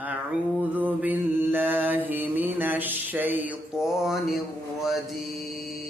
أعوذ بالله من الشيطان الرجيم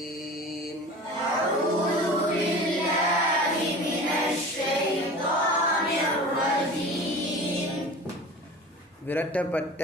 விரட்டப்பட்ட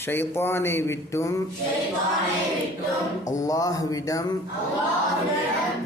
ஷைத்தானை விட்டும் அல்லாஹ்விடம்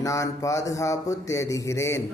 நான் பாதுகாப்பு தேடுகிறேன்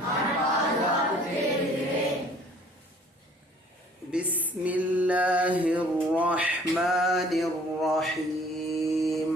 بسم الله الرحمن الرحيم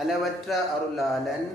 அளவற்ற அருளாளன்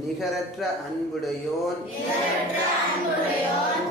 நிகரற்ற அன்புடையோன்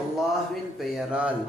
அல்லாஹ்வின் பெயரால்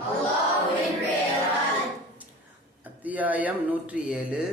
அத்தியாயம் நூற்றி ஏழு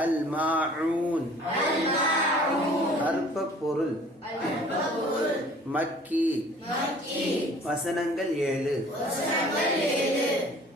அல் மாஊன் அற்ப பொருள் மக்கி வசனங்கள் ஏழு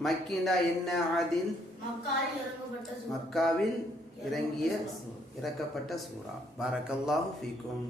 மக்கினா என்ன ஆதில் மக்கால் இறங்கப்பட்ட சூரா. மக்காவில் இறங்கிய சூ- இறக்கப்பட்ட சூரா பாரக்கல்லாஹு ஃபீக்கும்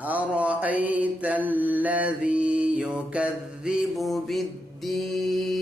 أرأيت الذي يكذب بالدين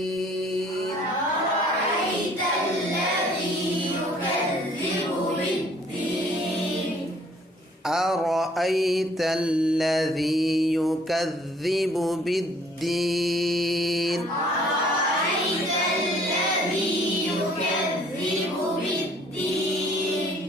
أرأيت الذي يكذب بالدين أرأيت الذي يكذب بالدين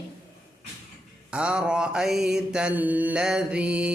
أرأيت الذي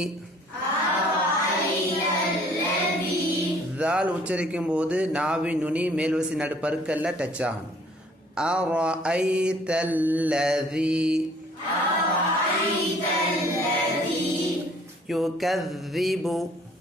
أرأيت الذي தால் உச்சரிக்கும் போது நாவின் நுனி மேல்வசி நடு பருக்கல்ல டச் ஆகும் أرأيت الذي أرأيت الذي يكذب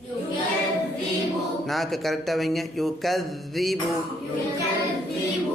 يكذب நாக்கு கரெக்டாக வைங்க يكذب يكذب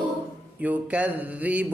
يكذب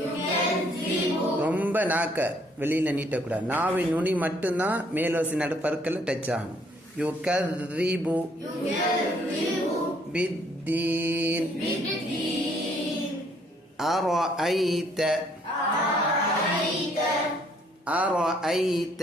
يكذب ரொம்ப நாக்க வெளியில் நீட்டக்கூடாது நாவின் நுனி மட்டும்தான் மேல்வசி நடு பருக்கல்ல டச் ஆகும் يكذب يكذب بالدين بالدين أرأيت أرأيت أرأيت أرأيت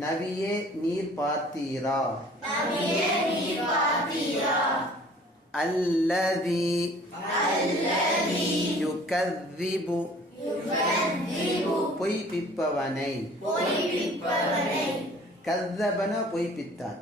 நபியே நீர் பார்த்தீரா? அல்லதி அல்லதி யுகذிபு யுகذிபு பொய்ப்பிப்பவனை. பொய்ப்பிப்பவனை. கத்தபன பொய்ப்பித்தான்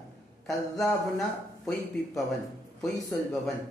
கத்தாபுனா பொய்ப்பிப்பவன் பொய் சொல்பவன்.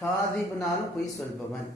காதிபுனாலும் பொய் சொல்பவன்.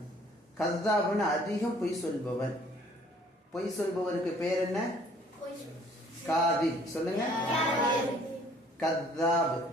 கத்தாபுனா அதிகம் பொய் சொல்பவன். பொய் சொல்பவருக்கு பேர் என்ன? காதிப் சொல்லுங்க. கத்தாப்.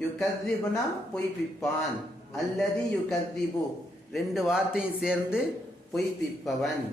யுகத்திபுனா பொய்ப்பிப்பான். அல்லது யுகத்திபு. ரெண்டு வார்த்தையும் சேர்ந்து பொய்ப்பிப்பவன்.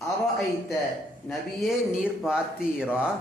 அரைத்த நபியே நீர் பார்த்தீரா?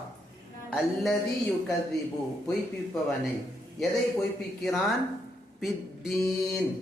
அல்லது யுகத்திபு. பொய்ப்பிப்பவனை. எதை பொய்ப்பிக்கிறான்? பித்தீன்.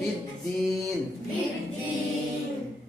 பித்தீன்.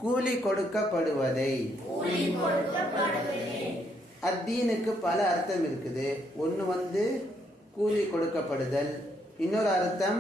கூலி கொடுக்கப்படுவதை. அத்தீனுக்கு பல அர்த்தம் இருக்குது. ஒன்று வந்து கூலி கொடுக்கப்படுதல் இன்னொரு அர்த்தம்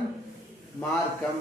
மார்க்கம்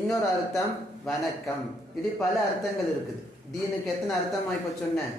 இன்னொரு அர்த்தம் வணக்கம். இது பல அர்த்தங்கள் இருக்குது. தீனுக்கு எத்தனை அர்த்தமா இப்ப சொன்னேன்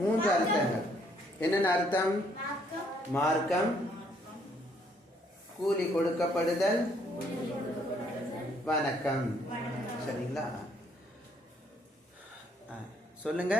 மூன்று அர்த்தங்கள். என்னென்ன அர்த்தம்? மார்க்கம். கூலி கொடுக்கப்படுதல். வணக்கம். சரிங்களா? சொல்லுங்க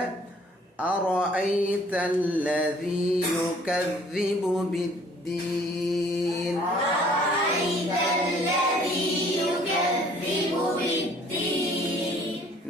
أرأيت الذي يكذب بالدين أرأيت الذي يكذب بالدين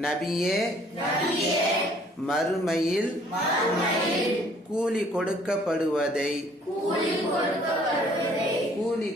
நபியே நபியே மறுமையில் மறுமையில் கூலி கொடுக்கப்படுவதை கூலி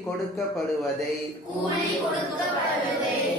கொடுக்கப்படுவதை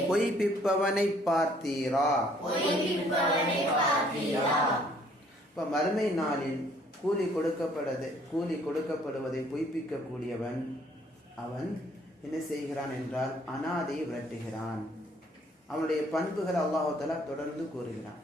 கூலி பொய்ப்பிப்பவனை பார்த்தீரா? இப்போ இப்ப மறுமை நாளில் கூலி கொடுக்கப்படுது கூலி கொடுக்கப்படுவதை பொய்ப்பிக்கக்கூடியவன் அவன் என்ன செய்கிறான் என்றால் அனாதையை விரட்டுகிறான். அவனுடைய பண்புகளை அல்லாஹால தொடர்ந்து கூறுகிறான்.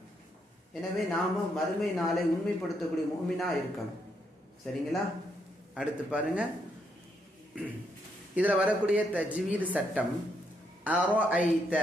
எனவே நாம மறுமை நாளை உண்மைப்படுத்தக்கூடிய மூமினா இருக்கணும். சரிங்களா? அடுத்து பாருங்க. இதில் வரக்கூடிய தஜ்வீது சட்டம் அரோ ஐத்த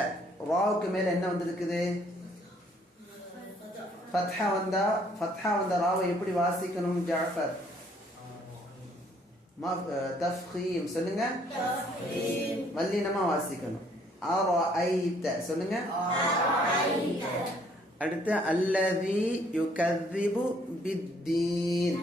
ராவுக்கு மேல என்ன வந்திருக்குது? ஃபத்ஹா வந்தா ஃபத்ஹா வந்த ராவை எப்படி வாசிக்கணும் ஜாஃபர்? தஃப்ஹீம். சொல்லுங்க. வல்லினமா வாசிக்கணும். அரோ ஐத்த சொல்லுங்க. அடுத்து அல்லதி யுகذிபு பித்தீன்.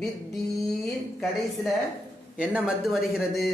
பித்தீன். கடைசில என்ன மத்து வருகிறது?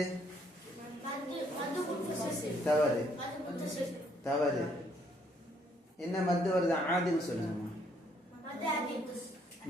தவறு. தவறு. என்ன மத்து வருது? ஆதில் சொல்லுங்கம்மா.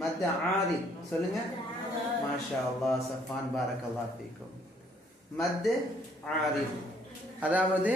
மத்து ஆதி. சொல்லுங்க. மாஷா அல்லா சஃபான் பாரக் அல்லா பீக்கும் மத்து ஆரிஃப் அதாவது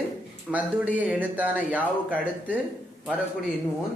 மத்துடைய எழுத்தான யாவுக்கு அடுத்து வரக்கூடிய நூன்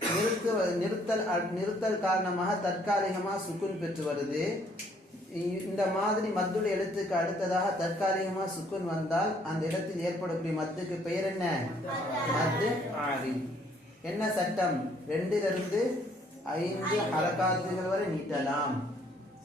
நிறுத்து நிறுத்தல் அ- நிறுத்தல் காரணமாக தற்காலிகமாக சுக்குன் பெற்று வருது. இந்த மாதிரி மத்துடைய எழுத்துக்கு அடுத்ததாக தற்காலிகமாக சுக்குன் வந்தால் அந்த இடத்தில் ஏற்படக்கூடிய மத்துக்கு பெயர் என்ன? மத்து. ஆரிஃப் என்ன சட்டம்? ரெண்டிலிருந்து ஐந்து ஹரக்காத்துகள் வரை நீட்டலாம்.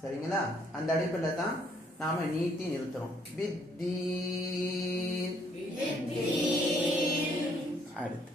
சரிங்களா? அந்த அடிப்பில் தான் நாம நீட்டி நிறுத்துறோம். பித்தீன் அடுத்து.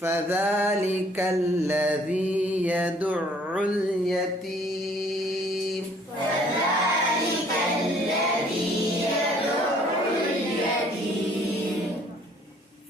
فذلك الذي يدع اليتيم. فذلك الذي يدع اليتيم.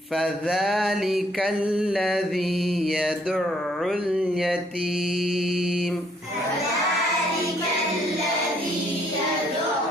فذلك الذي يدع اليتيم فذلك الذي يدع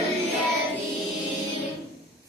اليتيم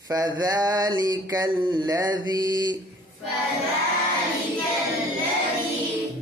فذلك الذي فذلك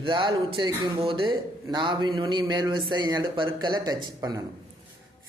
தால் உச்சரிக்கும் போது நாவின் நுனி மேல் வசை நடு பற்களை டச் பண்ணணும்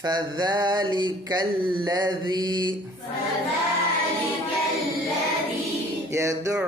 فذلك الذي يدع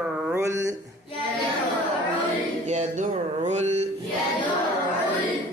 ال- يدع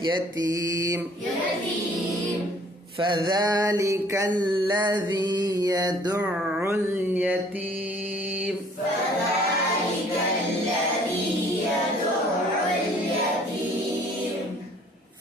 اليتيم فذلك الذي يدع اليتيم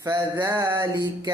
ஃபதாலிக.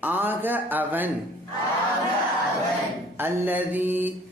ஆக அவன். அல்லதி.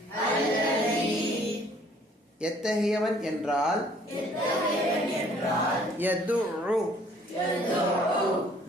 எத்தகையவன் என்றால்.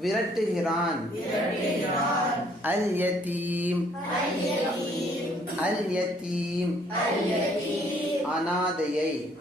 விரட்டுகிறான். அல் யதீம் அல் யதீம் அனாதையை.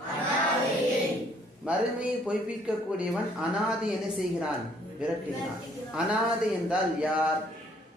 மறுமையை பொய்ப்பிக்கக்கூடியவன் அனாதை என்ன செய்கிறான்? விரட்டுகிறான். அனாதை என்றால் யார்?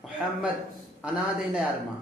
முஹம்மத். அனாதைன்னா யாருமா?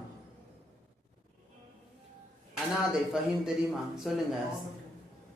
அனாதை. ஃபஹீம் தெரியுமா? சொல்லுங்க.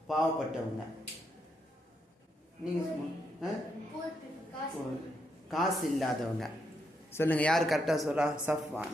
பாவப்பட்டவங்க. நீங்க காசு இல்லாதவங்க. சொல்லுங்க யார் கரெக்டா சொல்றா? சஃப்வான்.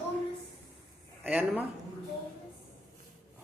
என்னம்மா?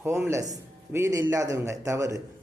ஹோம்லெஸ் வீடு இல்லாதவங்க. தவறு.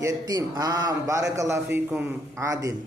எத்தீம். ஆ பாரக்கல்லா ஃபீக்கும் ஆதில்.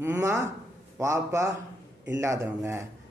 உம்மா வாப்பா இல்லாதவங்க.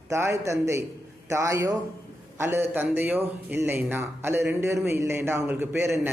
தாய் தந்தை தாயோ அல்லது தந்தையோ இல்லைன்னா அல்லது ரெண்டு பேருமே இல்லைன்னா அவங்களுக்கு பேர் என்ன?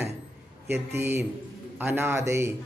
எத்தீம். அனாதை.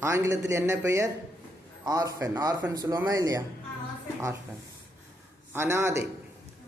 ஆங்கிலத்தில் என்ன பெயர்? ஆர்ஃபன். ஆர்ஃபன் சொல்லுவோமா இல்லையா? ஆர்ஃபன். அனாதை.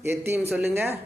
எத்தீம் சொல்லுங்க.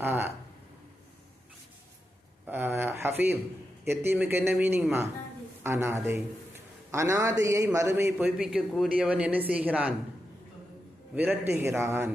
ஆ ஹஃபீம். எத்தீமுக்கு என்ன மீனிங்மா அனாதை. அனாதையை மறுமை பொய்ப்பிக்கக்கூடியவன் என்ன செய்கிறான்? விரட்டுகிறான்.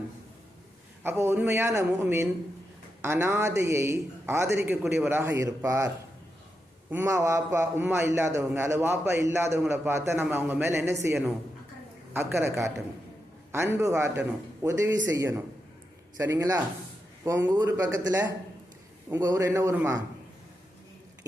அப்போ உண்மையான மூமின் அனாதையை ஆதரிக்கக்கூடியவராக இருப்பார். உம்மா வாப்பா உம்மா இல்லாதவங்க அல்லது வாப்பா இல்லாதவங்கள பார்த்தா நம்ம அவங்க மேலே என்ன செய்யணும்? அக்கறை காட்டணும். அன்பு காட்டணும். உதவி செய்யணும். சரிங்களா? இப்போ உங்கள் ஊர் பக்கத்தில் உங்கள் ஊர் என்ன ஊருமா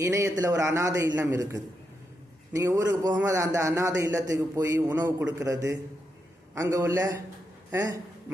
இணையத்தில் ஒரு அனாதை இல்லம் இருக்குது. நீங்கள் ஊருக்கு போகும்போது அந்த அனாதை இல்லத்துக்கு போய் உணவு கொடுக்கறது. அங்கே உள்ள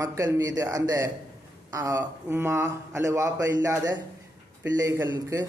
மக்கள் மீது அந்த உமா உம்மா அல்லது வாப்பா இல்லாத பிள்ளைகளுக்கு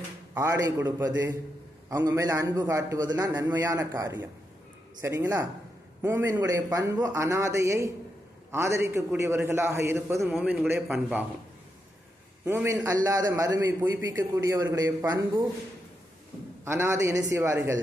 ஆடை கொடுப்பது அவங்க மேலே அன்பு காட்டுவதெல்லாம் நன்மையான காரியம். சரிங்களா? மூமின்களுடைய பண்பு அனாதையை ஆதரிக்கக்கூடியவர்களாக இருப்பது மூமின்களுடைய பண்பாகும். மூமின் அல்லாத மறுமை புய்ப்பிக்கக்கூடியவர்களுடைய பண்பு அனாதை என்ன செய்வார்கள்?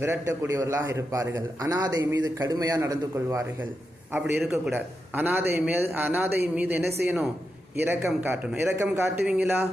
விரட்டக்கூடியவர்களாக இருப்பார்கள். அனாதை மீது கடுமையாக நடந்து கொள்வார்கள். அப்படி இருக்கக்கூடாது. அனாதை மேல் அனாதை மீது என்ன செய்யணும்? இரக்கம் காட்டணும். இரக்கம் காட்டுவீங்களா?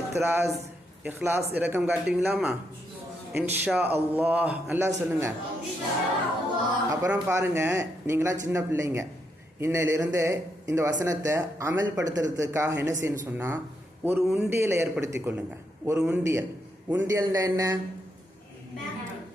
இத்ராஸ் இஹ்லாஸ் இரக்கம் காட்டுவீங்களாமா இன்ஷா அல்லாஹ். நல்லா சொல்லுங்க. அப்புறம் பாருங்க. நீங்களாம் சின்ன பிள்ளைங்க. இன்னையிலிருந்து இந்த வசனத்தை அமல்படுத்துறதுக்காக என்ன செய்யணும்னு சொன்னால் ஒரு உண்டியலை ஏற்படுத்தி கொள்ளுங்கள் ஒரு உண்டியல். உண்டியல்னா என்ன?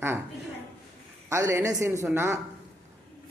ஆ. அதில் என்ன செய்யணும் சொன்னால்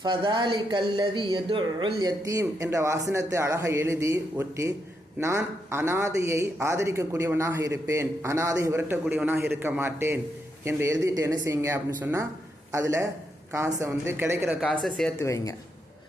ஃபதாலி கல்லதி எதுல் யத்தீம் என்ற வசனத்தை அழகாக எழுதி ஒட்டி நான் அனாதையை ஆதரிக்கக்கூடியவனாக இருப்பேன். அனாதை விரட்டக்கூடியவனாக இருக்க மாட்டேன். என்று எழுதிட்டு என்ன செய்யுங்க அப்படின்னு சொன்னால் அதில் காசை வந்து கிடைக்கிற காசை சேர்த்து வைங்க.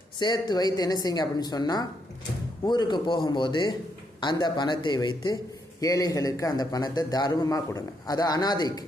சேர்த்து வைத்து என்ன செய்யுங்க அப்படின்னு சொன்னால் ஊருக்கு போகும்போது அந்த பணத்தை வைத்து ஏழைகளுக்கு அந்த பணத்தை தாராளமாக கொடுங்க. அது அனாதைக்கு.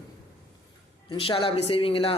இன்ஷாலா அப்படி செய்வீங்களா?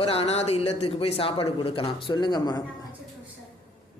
ஒரு அனாதை இல்லத்துக்கு போய் சாப்பாடு கொடுக்கலாம். சொல்லுங்கம்மா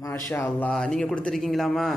மாஷா அல்லா நீங்கள் கொடுத்துருக்கீங்களாம்மா?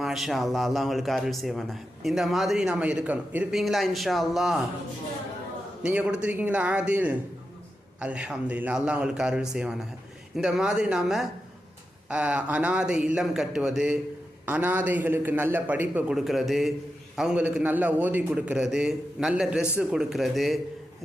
மாஷா அல்லா அல்லா உங்களுக்கு அருள் செய்வானா இந்த மாதிரி நாம் இருக்கணும். இருப்பீங்களா இன்ஷா அல்லாஹ் நீங்கள் கொடுத்துருக்கீங்களா ஆதில்? அல்ஹம்துலில்லாஹ் அல்லா உங்களுக்கு அருள் செய்வானாக. இந்த மாதிரி நாம் அனாதை இல்லம் கட்டுவது அனாதைகளுக்கு நல்ல படிப்பை கொடுக்கறது அவங்களுக்கு நல்லா ஓதி கொடுக்கறது நல்ல ட்ரெஸ்ஸு கொடுக்கறது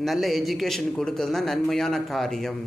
நல்ல எஜுகேஷன் கொடுக்கறதுலாம் நன்மையான காரியம்.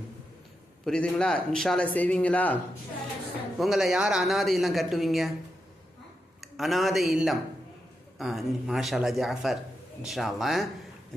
புரியுதுங்களா? இன்ஷால செய்வீங்களா? உங்களை யார் அனாதை இல்லம் கட்டுவீங்க? அனாதை இல்லம். மாஷாலா ஜாஃபர் இன்ஷால்லா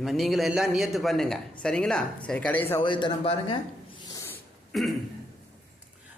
மாதிரி நீங்களும் எல்லாம் நியத்து பண்ணுங்கள் சரிங்களா? சரி கடைசி சகோதரித்தனம் பாருங்கள்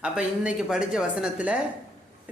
அப்போ இன்றைக்கி படித்த வசனத்தில்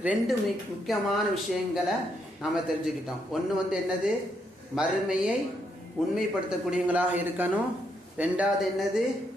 ரெண்டு மிக் முக்கியமான விஷயங்களை நாம் தெரிஞ்சுக்கிட்டோம். ஒன்று வந்து என்னது? மறுமையை உண்மைப்படுத்தக்கூடியவங்களாக இருக்கணும். ரெண்டாவது என்னது?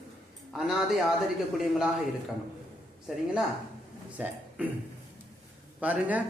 அனாதை ஆதரிக்கக்கூடியவங்களாக இருக்கணும். சரிங்களா? சரி பாருங்க.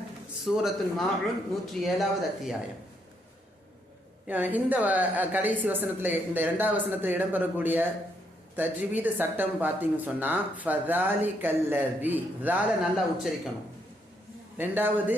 சூரத்துல் மாவுன் நூற்றி ஏழாவது அத்தியாயம். இந்த வ- கடைசி வசனத்தில் இந்த இரண்டாவது வசனத்தில் இடம்பெறக்கூடிய தஜ்வீது சட்டம் பார்த்தீங்கன்னு சொன்னால் ஃபதாலி கல்லவி தால நல்லா உச்சரிக்கணும். ரெண்டாவது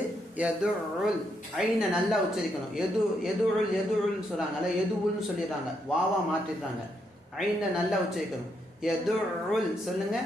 எதுல் ஐனை நல்லா உச்சரிக்கணும். எது எதுல் எதுல்னு சொல்றாங்கல்ல எதுவுல்னு சொல்லிடுறாங்க. வாவா மாற்றிடுறாங்க. ஐனை நல்லா உச்சரிக்கணும். எதுல் சொல்லுங்க.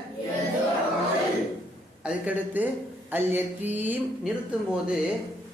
அதுக்கடுத்து அல் யத்தீம் நிறுத்தும் போது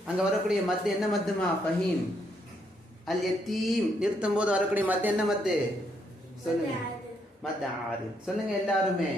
அங்க வரக்கூடிய மத்து என்ன மத்துமா? ஃபஹீம். அல் யத்தீம் நிறுத்தும் போது வரக்கூடிய மத்து என்ன மத்து? சொல்லுங்க. மத்து ஆறு சொல்லுங்க எல்லாருமே.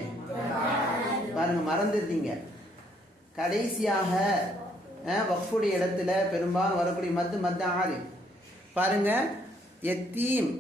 பாருங்க மறந்துருந்தீங்க கடைசியாக வக்ஃபுடைய இடத்துல பெரும்பாலும் வரக்கூடிய மத்து மத்த ஆறு பாருங்க எத்தீம்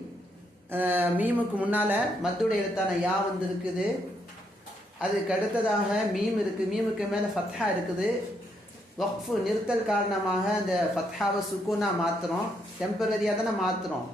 மீமுக்கு முன்னால மத்துடைய இடத்தான யா வந்து இருக்குது அதுக்கு அடுத்ததாக மீம் இருக்கு மீமுக்கு மேலே ஃபத்ஹா இருக்குது. வக்ஃபு நிறுத்தல் காரணமாக அந்த ஃபத்ஹாவை சுக்கூனாக மாத்துறோம். டெம்பரரியாக தானே மாத்துறோம்.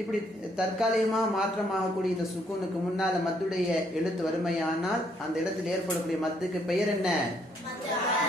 இப்படி தற்காலிகமாக மாற்றமாகக்கூடிய இந்த சுக்கூனுக்கு முன்னால் மத்துடைய எழுத்து வறுமையானால் அந்த இடத்தில் ஏற்படக்கூடிய மத்துக்கு பெயர் என்ன?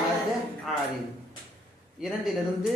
மது ஆரின் இரண்டிலிருந்து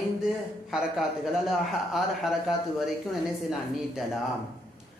ஐந்து ஹரக்காத்துகள் அல்ல ஆறு ஹரக்காத்து வரைக்கும் என்ன செய்யலாம்? நீட்டலாம்.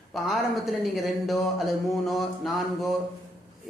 இப்போ ஆரம்பத்தில் நீங்கள் ரெண்டோ அல்லது மூணோ நான்கோ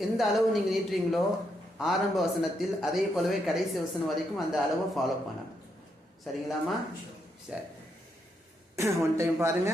எந்த அளவு நீங்கள் நீட்டுறீங்களோ ஆரம்ப வசனத்தில் அதே போலவே கடைசி வசனம் வரைக்கும் அந்த அளவை ஃபாலோ பண்ணணும் சரிங்களாம்மா? சரி. ஒன் டைம் பாருங்க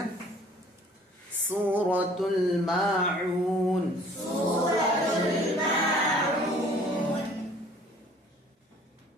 சூரத்துல் மாஊன்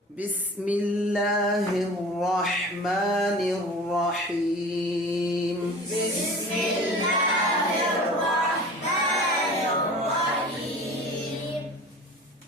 بسم الله الرحمن الرحيم بسم الله الرحمن الرحيم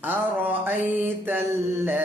أرأيت الذي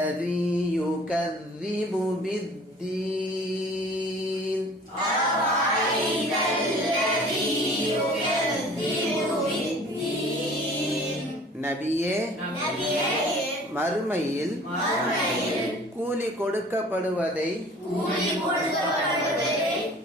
மறுமையில் மறுமையில் கூலி கொடுக்கப்படுவதை கூலி கொடுக்கப்படுவதை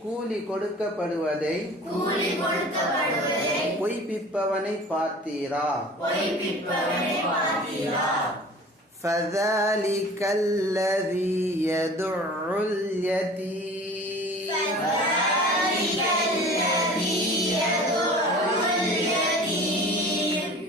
கூலி கொடுக்கப்படுவதை கூலி கொடுக்கப்படுவதை பொய்ப்பிப்பவனை பார்த்தீரா பொய்ப்பிப்பவனை பார்த்தீரா فذلك الذي يدع اليتيم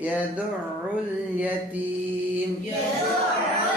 يدع اليتيم يدع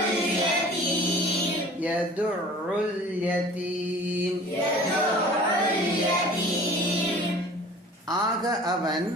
اليتيم يدع اليتيم يدع اليتيم ஆக ஆக அவன்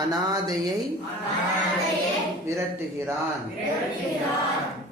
அனாதையை விரட்டுகிறான்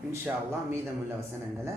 இன்ஷா அல்லாஹ் மீதமுள்ள வசனங்களை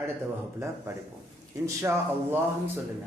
அடுத்த வகுப்புல படிப்போம் இன்ஷா அல்லாஹ்னு சொல்லுங்க